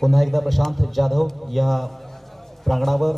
पुन्हा एकदा प्रशांत जाधव या प्रांगणावर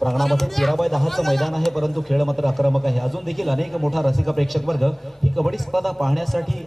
प्रांगणामध्ये तेरा बाय दहाचं मैदान आहे परंतु खेळ मात्र आक्रमक आहे. अजून देखील अनेक मोठा रसिका प्रेक्षक वर्ग ही कबड्डी स्पर्धा पाहण्यासाठी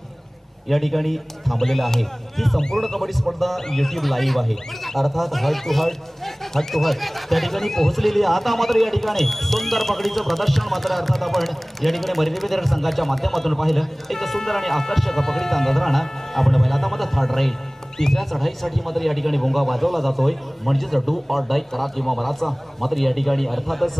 या ठिकाणी थांबलेला आहे. ही संपूर्ण कबड्डी स्पर्धा युट्यूब लाईव्ह आहे. अर्थात हर्ट टू हर्ट हट्टोहट त्या ठिकाणी पोहोचलेली आहे. आता मात्र या ठिकाणी सुंदर पकडीचं प्रदर्शन मात्र अर्थात आपण या ठिकाणी मर्यादित संघाच्या माध्यमातून पाहिलं. एक सुंदर आणि आकर्षक पकडीचा नजराणा आपण पाहिला आता मात्र थर्ड राहील तिसऱ्या चढाईसाठी मात्र या ठिकाणी भोंगा वाजवला जातोय. म्हणजेच डू ऑर डाय करा किंवा मराचा. मात्र या ठिकाणी अर्थातच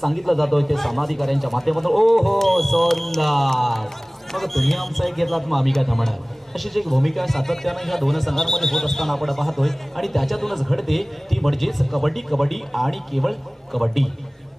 सांगितलं जातोय ते सामनाधिकाऱ्यांच्या माध्यमातून. ओ हो सुंदर. मग तुम्ही आमचा एक घेतलात मग आम्ही काय थांबणार? अशीच एक भूमिका सातत्यानं ह्या दोन संघांमध्ये होत असताना आपण पाहतोय. आणि त्याच्यातूनच घडते ती म्हणजेच कबड्डी कबड्डी आणि केवळ कबड्डी.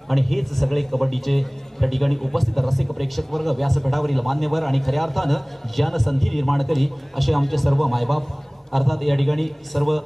आणि हेच सगळे कबड्डीचे त्या ठिकाणी उपस्थित रसिक प्रेक्षक वर्ग व्यासपीठावरील मान्यवर आणि खऱ्या अर्थानं ज्यानं संधी निर्माण केली असे आमचे सर्व मायबाप अर्थात या ठिकाणी सर्व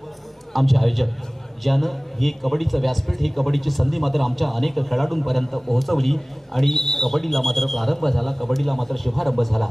आमचे आयोजक ज्यानं ही कबड्डीचं व्यासपीठ ही कबड्डीची संधी मात्र आमच्या अनेक खेळाडूंपर्यंत पोहोचवली आणि कबड्डीला मात्र प्रारंभ झाला कबड्डीला मात्र शुभारंभ झाला.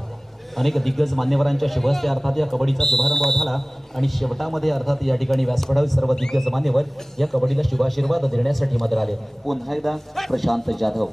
अनेक दिग्गज मान्यवरांच्या शुभहस्ते अर्थात या कबड्डीचा शुभारंभ झाला. आणि शेवटामध्ये अर्थात या ठिकाणी व्यासपीठावर सर्व दिग्गज मान्यवर या कबड्डीला शुभाशीर्वाद देण्यासाठी मात्र आले. पुन्हा एकदा प्रशांत जाधव.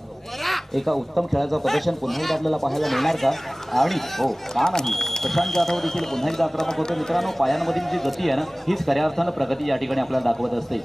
एका उत्तम खेळाचं प्रदर्शन पुन्हा एकदा आपल्याला पाहायला मिळणार का? आणि हो का नाही? प्रशांत जाधव देखील पुन्हा एकदा आक्रमक होतो. मित्रांनो पायांमधील जी गती आहे ना हीच खऱ्या अर्थानं प्रगती या ठिकाणी आपल्याला दाखवत असते.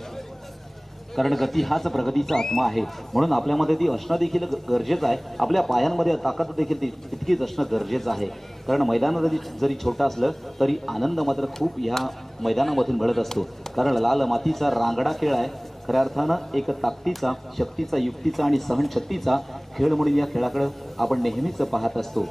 कारण गती हाच प्रगतीचा आत्मा आहे. म्हणून आपल्यामध्ये ती असणं देखील ग- गरजेचं आहे. आपल्या पायांमध्ये ताकद देखील ती तितकीच असणं गरजेचं आहे. कारण मैदान जरी जरी छोटं असलं तरी आनंद मात्र खूप ह्या मैदानामधून मिळत असतो. कारण लाल मातीचा रांगडा खेळ आहे. खऱ्या अर्थानं एक ताकदीचा शक्तीचा युक्तीचा आणि सहनशक्तीचा खेळ म्हणून या खेळाकडं आपण नेहमीच पाहत असतो.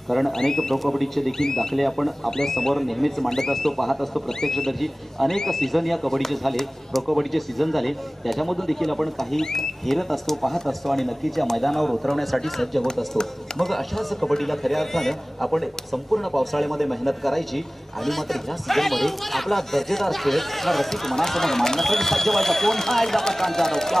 कारण अनेक प्रो कबड्डीचे देखील दाखले आपण आपल्यासमोर नेहमीच मांडत असतो पाहत असतो प्रत्यक्षदर्शी अनेक सीझन या कबड्डीचे झाले प्रो कबड्डीचे सीझन झाले. त्याच्यामधून देखील आपण काही हेरत असतो पाहत असतो आणि नक्कीच या मैदानावर उतरवण्यासाठी सज्ज होत असतो. मग अशाच कबड्डीला खऱ्या अर्थानं आपण संपूर्ण पावसाळ्यामध्ये मेहनत करायची. आणि मात्र ह्या सीझनमध्ये आपला दर्जेदार खेळ हा रसिक मनासमोर मांडण्यासाठी सज्ज व्हायचा कोणता एकदा प्रशांत जाधव. क्या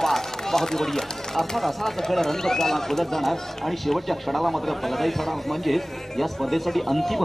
बात. बहुत बढिया अर्थात असाच खेळ रंग झाला खोलत जाणार. आणि शेवटच्या क्षणाला मात्र फलदायी ठरणार म्हणजे या स्पर्धेसाठी अंतिम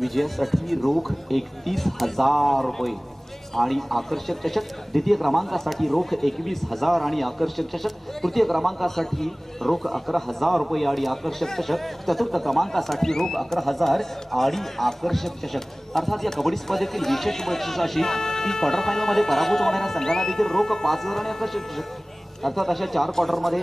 विजयासाठी रोख एकतीस हजार रुपये. आणि आकर्षक चषक. द्वितीय क्रमांकासाठी रोख एकवीस हजार आणि आकर्षक चषक. तृतीय क्रमांकासाठी रोख अकरा हजार रुपये आणि आकर्षक चषक. चतुर्थ क्रमांकासाठी रोख अकरा हजार आणि आकर्षक चषक. अर्थात या कबड्डी स्पर्धेतील विशेष बक्षीस अशी की क्वार्टर फायनलमध्ये पराभूत होणाऱ्या संघाला देखील रोख पाच हजार आणि आकर्षक चषक. अर्थात अशा चार क्वार्टरमध्ये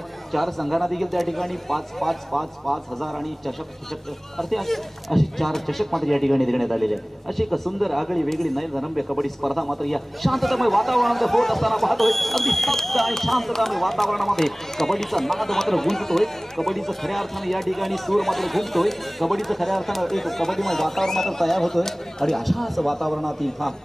चार संघांना देखील त्या ठिकाणी पाच पाच पाच पाच हजार आणि चषक चषक अर्थे असे असे चार चषक मात्र या ठिकाणी देण्यात आलेले आहे अशी एक सुंदर आगळी वेगळी नैरधनंब्य कबड्डी स्पर्धा मात्र या शांततामय वातावरणामध्ये होत असताना पाहतोय. अगदी स्तब्ध आणि शांततामय वातावरणामध्ये कबड्डीचा नाद मात्र गुंजतोय कबड्डीचं खऱ्या अर्थानं या ठिकाणी सूर मात्र गुंजतोय कबड्डीचं खऱ्या अर्थानं एक कबड्डीमय वातावरण मात्र तयार होतोय. आणि अशाच वातावरणातील हा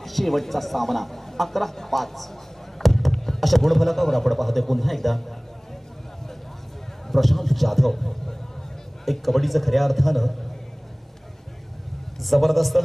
शेवटचा सामना. अकरा पाच. अशा गुणफलकावर आपण पाहतोय. पुन्हा एकदा प्रशांत जाधव एक कबड्डीचं खऱ्या अर्थानं जबरदस्त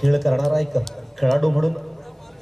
खेळ करणारा एक खेळाडू म्हणून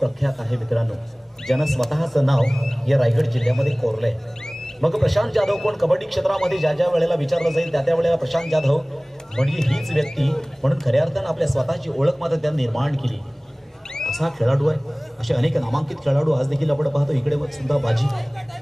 प्रख्यात आहे मित्रांनो. ज्यानं स्वतःचं नाव या रायगड जिल्ह्यामध्ये कोरलंय. मग प्रशांत जाधव कोण? कबड्डी क्षेत्रामध्ये ज्या ज्या वेळेला विचारलं जाईल त्या त्या वेळेला प्रशांत जाधव म्हणजे हीच व्यक्ती म्हणून खऱ्या अर्थानं आपल्या स्वतःची ओळख मात्र त्यांनी निर्माण केली. असा खेळाडू आहे. असे अनेक नामांकित खेळाडू आज देखील आपण पाहतो. इकडे सुद्धा बाजी.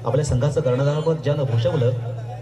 आपल्या संघाचं कर्णधारपद ज्यानं भूषवलं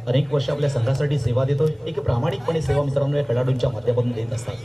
अनेक वर्ष आपल्या संघासाठी सेवा देतो एक प्रामाणिकपणे सेवा मित्रांनो या खेळाडूंच्या माध्यमातून देत असतात.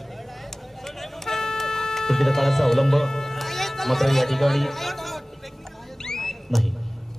सुट्टीच्या काळाचा अवलंब मात्र या ठिकाणी नाही.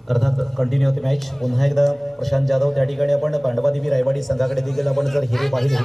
अर्थात कंटिन्यू होते मॅच पुन्हा एकदा प्रशांत जाधव त्या ठिकाणी आपण पांडवादेवी रायवाडी संघाकडे देखील आपण जर हिरे पाहिले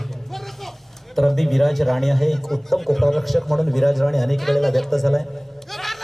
तर अगदी विराज राणे आहे. एक उत्तम कोपरारक्षक म्हणून विराज राणे अनेक वेळेला व्यक्त झालाय.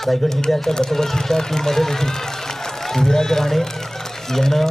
रायगड जिल्ह्याच्या गतवर्षीच्या टीममध्ये देखील विराज राणे यानं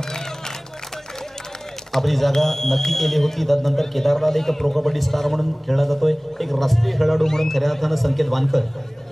आपली जागा नक्की केली होती. त्यानंतर केदारनाथ एक प्रो कबड्डी स्टार म्हणून खेळला जातोय. एक राष्ट्रीय खेळाडू म्हणून खऱ्या अर्थानं संकेत वानकर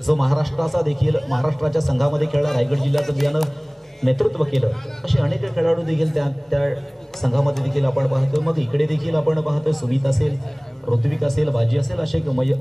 जो महाराष्ट्राचा देखील महाराष्ट्राच्या संघामध्ये खेळला रायगड जिल्ह्याचं यानं नेतृत्व केलं असे अनेक खेळाडू देखील त्या त्या संघामध्ये देखील आपण पाहतो मग इकडे देखील आपण पाहतो सुमित असेल ऋत्विक असेल बाजी असेल असे मय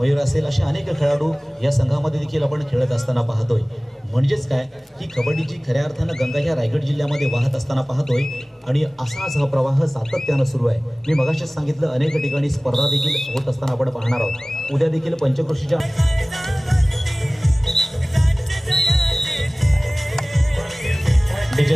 मयूर असेल असे अनेक खेळाडू या संघामध्ये देखील आपण खेळत असताना पाहतोय. म्हणजेच काय? की कबड्डीची खऱ्या अर्थानं गंगा ह्या रायगड जिल्ह्यामध्ये वाहत असताना पाहतोय. आणि असाच हा प्रवाह सातत्यानं सुरू आहे. मी मगाशीच सांगितलं अनेक ठिकाणी स्पर्धा देखील होत असताना आपण पाहणार आहोत. उद्या देखील पंचकृषीच्या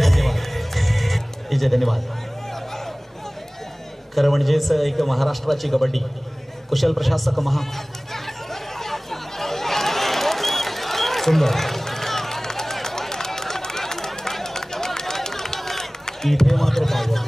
धन्यवाद. डीजे धन्यवाद. खरं म्हणजेच एक महाराष्ट्राची कबड्डी. कुशल प्रशासक महा सुंदर इथे मात्र पावलं.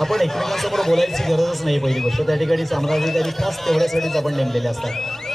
आपण एकमेकांसमोर बोलायची गरजच नाही पहिली गोष्ट. त्या ठिकाणी सामनाधिकारी खास तेवढ्यासाठीच आपण नेमलेले असतात.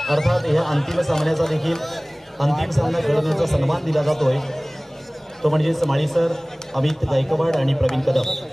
अर्थात ह्या अंतिम सामन्याचा देखील अंतिम सामना खेळवण्याचा सन्मान दिला जातोय. तो म्हणजेच माळी सर अमित गायकवाड आणि प्रवीण कदम.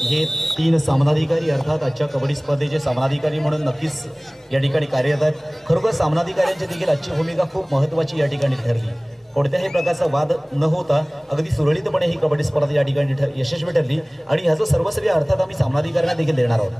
हे तीन सामनाधिकारी अर्थात आजच्या कबड्डी स्पर्धेचे सामनाधिकारी म्हणून नक्कीच या ठिकाणी कार्यरत आहेत खरोखर सामनाधिकाऱ्यांची देखील आजची भूमिका खूप महत्त्वाची या ठिकाणी ठरली. कोणत्याही प्रकारचा वाद न होता अगदी सुरळीतपणे ही कबड्डी स्पर्धा या ठिकाणी यशस्वी ठरली आणि ह्याचं सर्वस्वी अर्थात आम्ही सामनाधिकाऱ्यांना देखील देणार आहोत.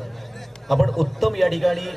आपण उत्तम या ठिकाणी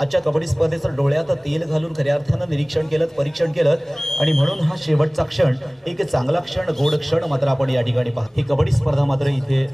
आजच्या कबड्डी स्पर्धेचं डोळ्यात तेल घालून खऱ्या अर्थानं निरीक्षण केलं परीक्षण केलं आणि म्हणून हा शेवटचा क्षण एक चांगला क्षण गोड क्षण मात्र आपण या ठिकाणी पाहतो. ही कबड्डी स्पर्धा मात्र इथे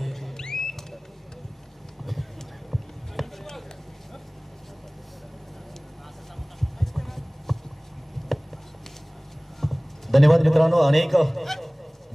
धन्यवाद मित्रांनो. अनेक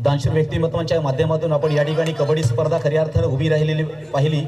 दानशूर व्यक्तिमत्वांच्या माध्यमातून आपण या ठिकाणी कबड्डी स्पर्धा खऱ्या अर्थानं उभी राहिलेली पाहिली.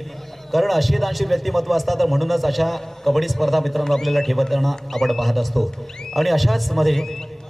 कारण अशी दानशूर व्यक्तिमत्व असतात तर म्हणूनच अशा कबड्डी स्पर्धा मित्रांनो आपल्याला ठेवताना आपण पाहत असतो. आणि अशाच मध्ये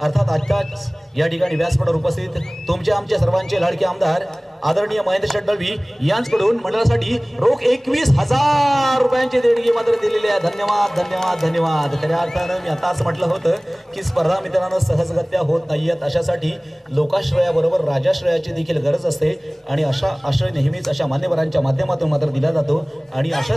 अर्थात आत्ताच या ठिकाणी व्यासपीठावर उपस्थित तुमचे आमचे सर्वांचे लाडके आमदार आदरणीय महेंद्र शेट्टलवी यांच्याकडून मंडळासाठी रोख एकवीस हजार रुपयांची देणगी मात्र दिलेली आहे. धन्यवाद धन्यवाद धन्यवाद. खऱ्या अर्थानं मी आताच म्हटलं होतं की स्पर्धा मित्रांनो सहजगत्या होत नाहीयेत. अशासाठी लोकाश्रयाबरोबर राजाश्रयाची देखील गरज असते आणि अशा आश्रय नेहमीच अशा मान्यवरांच्या माध्यमातून मात्र दिला जातो. आणि अशा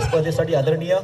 स्पर्धेसाठी आदरणीय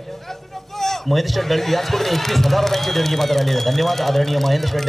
महेंद्र शेठ यांच्याकडून याचकडून एकवीस हजार रुपयांची देणगी मात्र आलेली आहे. धन्यवाद आदरणीय महेंद्र शेठ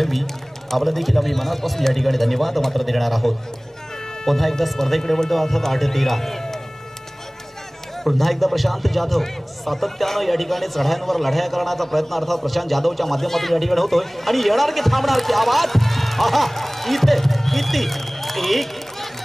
आपलं देखील आम्ही मनापासून या ठिकाणी धन्यवाद मात्र देणार आहोत. पुन्हा एकदा स्पर्धेकडे वळतो अर्थात आठ तेरा. पुन्हा एकदा प्रशांत जाधव सातत्यानं या ठिकाणी चढायांवर लढाया करण्याचा प्रयत्न अर्थात प्रशांत जाधवच्या माध्यमातून या ठिकाणी होतोय. आणि येणार की थांबणार की आवाज? आहा इथे किती? एक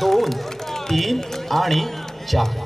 दोन तीन आणि चार.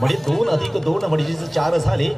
म्हणजे दोन अधिक दोन म्हणजे चार झाले.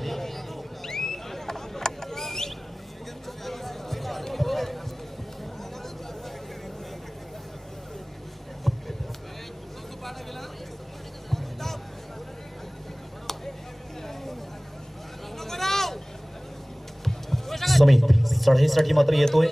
समी चढाईसाठी मात्र येतोय.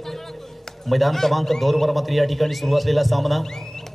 मैदान क्रमांक दोनवर मात्र या ठिकाणी सुरू असलेला सामना.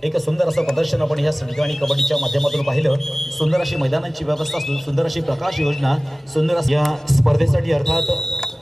एक सुंदर असं प्रदर्शन आपण या ठिकाणी कबड्डीच्या माध्यमातून पाहिलं. सुंदर अशी मैदानांची व्यवस्था सुंदर अशी प्रकाश योजना सुंदर या स्पर्धेसाठी अर्थात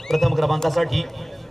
प्रथम क्रमांकासाठी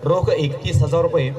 रोख एकतीस हजार रुपये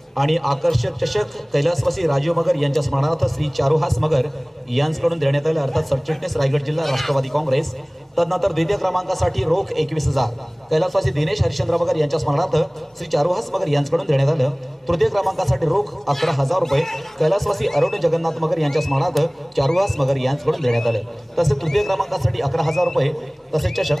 आणि आकर्षक चषक कैलासवासी राजीव मगर यांच्या स्मरणार्थ श्री चारुहास मगर यांच्याकडून देण्यात आले अर्थात सरचिटणीस रायगड जिल्हा राष्ट्रवादी काँग्रेस. तदनंतर द्वितीय क्रमांकासाठी रोख एकवीस हजार. कैलासवासी दिनेश हरिश्चंद्र मगर यांच्या स्मरणार्थ श्री चारुहास मगर यांच्याकडून देण्यात आलं. तृतीय क्रमांकासाठी रोख अकरा हजार रुपये. कैलासवासी अरुण जगन्नाथ मगर यांच्या स्मरणार्थ चारुहास मगर यांच्याकडून देण्यात आलं. तसेच तृतीय क्रमांकासाठी अकरा हजार रुपये. तसेच चषक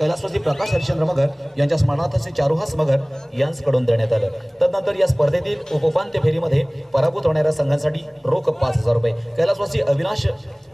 कैलासवासी प्रकाश हरिश्चंद्र मगर यांच्या स्मरणार्थ श्री चारुहास मगर यांच्याकडून देण्यात आलं. तदनंतर या स्पर्धेतील उपउपांत्य फेरीमध्ये पराभूत होणाऱ्या संघांसाठी रोख पाच हजार रुपये. कैलासवासी अविनाश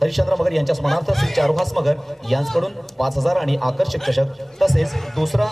हरिश्चंद्र मगर यांच्या स्मरणार्थ श्री चारुहास मगर यांच्याकडून पाच हजार आणि आकर्षक चषक तसेच दुसरा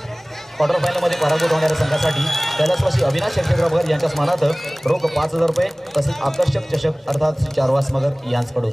क्वार्टर फायनलमध्ये पराभूत होणाऱ्या संघासाठी कैलासवासी अविनाश हरिश्चंद्र यांच्या स्मरणार्थ रोख पाच हजार रुपये तसेच आकर्षक चषक अर्थात चारवास मगर यांचकडून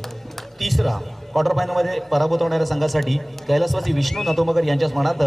तिसरा क्वार्टर फायनलमध्ये पराभूत होणाऱ्या संघासाठी कैलासवासी विष्णू नतोमगर यांच्या स्मरणार्थ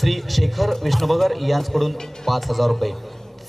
श्री शेखर विष्णुमगर यांचकडून पाच हजार रुपये.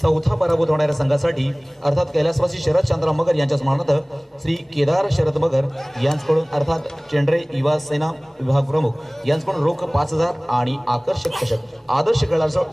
चौथा पराभूत होणाऱ्या संघासाठी अर्थात कैलासवासी शरद शांताराम मगर यांच्या स्मरणार्थ श्री केदार शरद मगर यांच्याकडून अर्थात चेंड्रे युवा सेना विभाग प्रमुख यांच्याकडून रोख पाच हजार आणि आकर्षक चषक आदर्श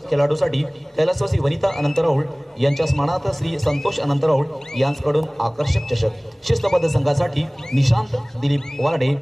खेळाडूसाठी कैलासवासी वनिता अनंत राऊळ यांच्या स्मरणार्थ श्री संतोष अनंत राऊळ यांच्याकडून आकर्षक चषक शिस्तबद्ध संघासाठी निशांत दिलीप वारडे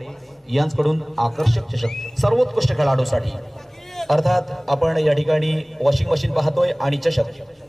यांच्याकडून आकर्षक चषक सर्वोत्कृष्ट खेळाडूसाठी. अर्थात आपण या ठिकाणी वॉशिंग मशीन पाहतोय आणि चषक.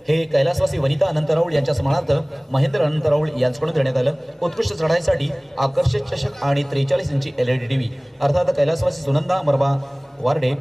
हे कैलासवासी वनिता अनंत राऊळ यांच्या स्मरणार्थ महेंद्र अनंत राऊळ यांच्याकडून देण्यात आलं. उत्कृष्ट चढाईसाठी आकर्षक चषक आणि त्रेचाळीस इंची एल ई डी टीव्ही अर्थात कैलासवासी सुनंदा मरबा वार्डे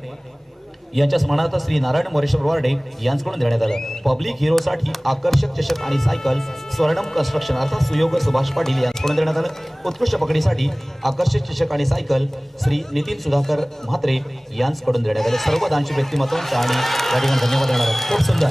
यांच्या स्मरणार्थ श्री नारायण मोरेश्वर वार्डे यांच्याकडून देण्यात आलं. पब्लिक हिरोसाठी आकर्षक चषक आणि सायकल स्वर्णम कन्स्ट्रक्शन अर्थात सुयोग सुभाष पाटील यांच्याकडून देण्यात आलं. उत्कृष्ट पकडीसाठी आकर्षक चषक आणि सायकल श्री नितीन सुधाकर म्हात्रे यांच्याकडून देण्यात आलं. सर्व दानशी व्यक्तिमत्वांचा आणि या ठिकाणी धन्यवाद देणार आहोत. खूप सुंदर.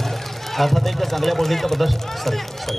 अर्थात एका चांगल्या बोलीचं प्रदर्शन सॉरी सॉरी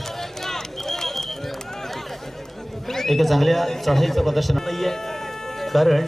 एक चांगल्या चढाईचं प्रदर्शन नाही आहे कारण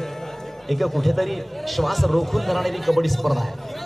एक कुठेतरी श्वास रोखून धरणारी कबड्डी स्पर्धा आहे.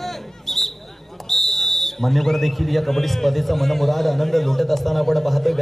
मान्यवर देखील या कबड्डी स्पर्धेचा मनमुराद आनंद लुटत असताना आपण पाहतोय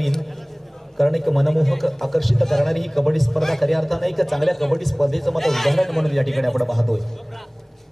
येईल कारण एक मनमोहक आकर्षित करणारी ही कबड्डी स्पर्धा खऱ्या अर्थानं एक चांगल्या कबड्डी स्पर्धेचं मात्र उदाहरण म्हणून या ठिकाणी आपण पाहतोय.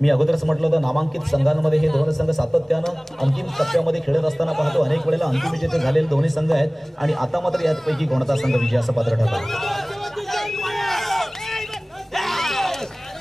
मी अगोदरच म्हटलं होतं नामांकित संघांमध्ये हे दोन संघ सातत्यानं अंतिम टप्प्यामध्ये खेळत असताना पाहतो अनेक वेळेला अंतिम विजेते झालेले दोन्ही संघ आहेत आणि आता मात्र यापैकी कोणता संघ विजय पात्र ठरला?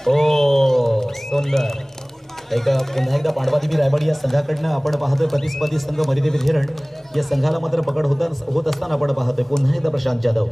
ओ सुंदर. एक पुन्हा एकदा पांडवादेवी रायबड या संघाकडनं आपण पाहतोय प्रतिस्पर्धी संघ मरिदेवी हिरण या संघाला मात्र पकड होता होत असताना आपण पाहतोय. पुन्हा एकदा प्रशांत जाधव.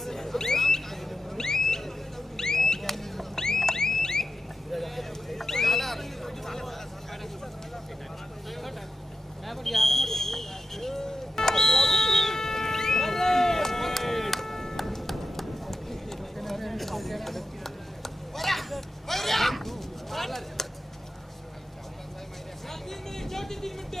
तीन मिनिटे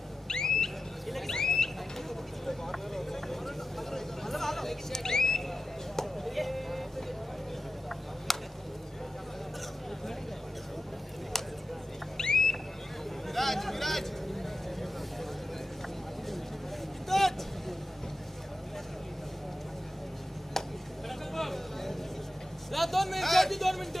दोन मिनिटं दोन मिनिटे.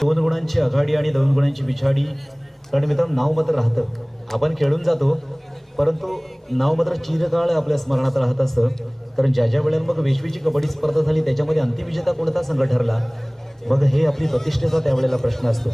दोन गुणांची आघाडी आणि दोन गुणांची पिछाडी कारण मित्रांनो नाव मात्र राहतं. आपण खेळून जातो परंतु नाव मात्र चिरकाळ आपल्या स्मरणात राहत असतं. कारण ज्या ज्या वेळेला मग वेशवीची कबड्डी स्पर्धा झाली त्याच्यामध्ये अंतिम विजेता कोणता संघ ठरला? मग हे आपली प्रतिष्ठेचा त्यावेळेला प्रश्न असतो.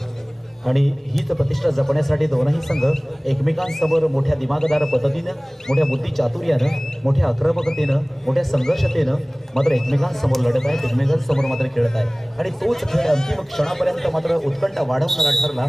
आणि हीच प्रतिष्ठा जपण्यासाठी दोनही संघ एकमेकांसमोर मोठ्या दिमागदार पद्धतीनं मोठ्या बुद्धी चातुर्यानं मोठ्या आक्रमकतेनं मोठ्या संघर्षतेनं मात्र एकमेकांसमोर लढत आहेत एकमेकांसमोर मात्र खेळत आहे आणि तोच खेळ अंतिम क्षणापर्यंत मात्र उत्कंठा वाढवणारा ठरला.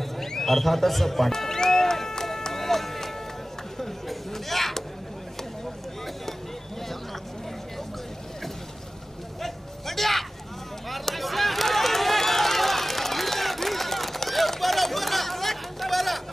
अर्थातच पाणी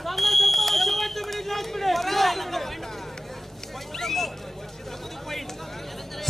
चांगला संपा शेवटचं मिनिट लास्ट मिनिट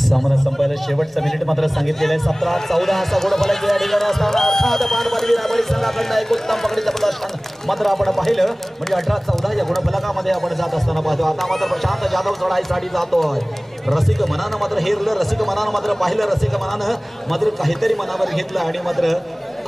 सामना संपायला शेवटचा मिनिट मात्र सांगितलेलं आहे. सतरा चौदा असा गुण फलक या ठिकाणी असताना अर्थात पानपदवी राबडी संघाकडनं एक उत्तम पकडीचं प्रदर्शन मात्र आपण पाहिलं म्हणजे अठरा चौदा या गुणफलकामध्ये आपण जात असताना पाहतो. आता मात्र प्रशांत जाधव चढाईसाठी जातोय. रसिक मनानं मात्र हेरलं रसिक मनानं मात्र पाहिलं रसिक मनानं मात्र काहीतरी मनावर घेतलं आणि मात्र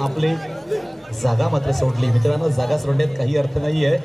आपली जागा मात्र सोडली. मित्रांनो जागा सोडण्यात काही अर्थ नाहीये.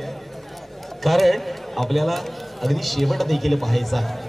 कारण आपल्याला अगदी शेवट देखील पाहायचा आहे.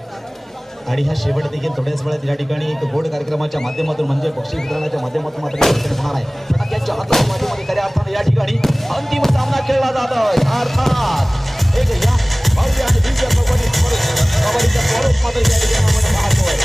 आणि हा शेवट देखील थोड्याच वेळात या ठिकाणी एक गोड कार्यक्रमाच्या माध्यमातून म्हणजे पक्षी वितरणाच्या माध्यमातून मात्र या होणार आहे. फटाक्याच्या हाताच्या माध्यमातून खऱ्या अर्थाने या ठिकाणी अंतिम सामना खेळला जातोय अर्थात एक या भव्य आणि दिव्य कबड्डी कबड्डीच्या स्वरूप मात्र या ठिकाणी आपण पाहतोय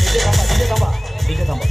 तिथे थांबा तिथे थांबा तिथे थांबा.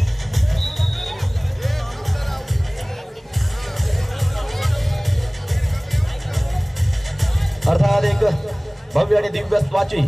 अर्थात एक भव्य आणि दिव्य स्वाची.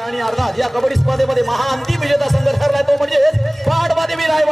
आणि अर्धा या कबड्डी स्पर्धेमध्ये महाअंतिम विजेता संघ ठरलाय तो म्हणजे पाटबादेवी राय